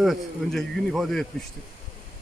Evet, önceki gün ifade etmiştik.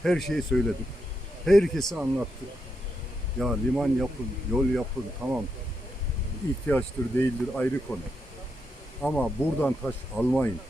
Her şeyi söyledik. Herkese anlattık. Ya liman yapın, yol yapın, tamam. İhtiyaçtır değildir ayrı konu. Ama buradan taş almayın.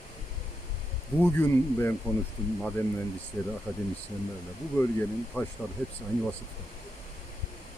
Bugün ben konuştum maden mühendisleri, akademisyenlerle. Bu bölgenin taşları hepsi aynı vasıfta.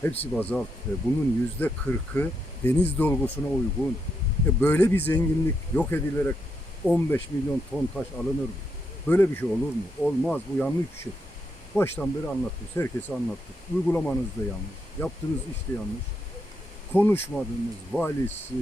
Hepsi bazalt ve bunun yüzde kırkı deniz dolgusuna uygun. E böyle bir zenginlik yok edilerek 15 milyon ton taş alınır mı? Böyle bir şey olur mu? Olmaz. Bu yanlış bir şey. Baştan beri anlatıyoruz. Herkese anlattık. Uygulamanız da yanlış. Yaptığınız iş de yanlış. Konuşmadığınız valisi,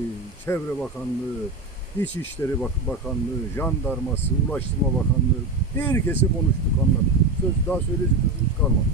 Çevre Bakanlığı, İçişleri Bak- Bakanlığı, Jandarması, Ulaştırma Bakanlığı herkese konuştuk anlattık. Söz daha söyleyecek sözümüz kalmadı.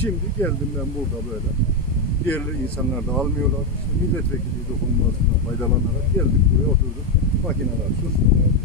Şimdi geldim ben burada böyle. Diğer insanlar da almıyorlar. İşte milletvekili dokunulmazlığından faydalanarak geldik buraya oturduk. Makineler sus.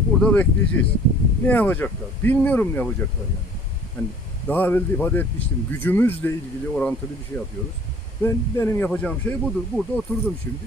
Burada bekleyeceğiz. Ne yapacaklar? Bilmiyorum ne yapacaklar yani. Hani daha evvel de ifade etmiştim. Gücümüzle ilgili orantılı bir şey yapıyoruz. Ben benim yapacağım şey budur. Burada oturdum şimdi.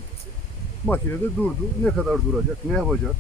Makinede durdu. Ne kadar duracak? Ne yapacak?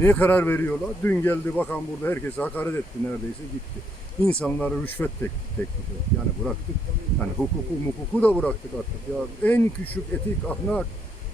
Neye karar veriyorlar? Dün geldi bakan burada herkese hakaret etti neredeyse gitti. İnsanlara rüşvet tek, teklif etti. Yani bıraktık. Yani hukuku mukuku da bıraktık artık ya. En küçük etik ahlak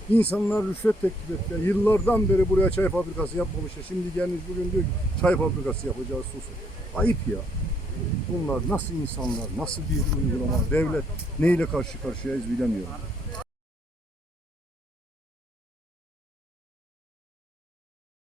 İnsanlar rüşvet teklif ettiler. Yıllardan beri buraya çay fabrikası yapmamışlar. Şimdi gelmiş bugün diyor ki çay fabrikası yapacağız susun. Ayıp ya. Bunlar nasıl insanlar, nasıl bir uygulama, devlet neyle karşı karşıyayız bilemiyorum.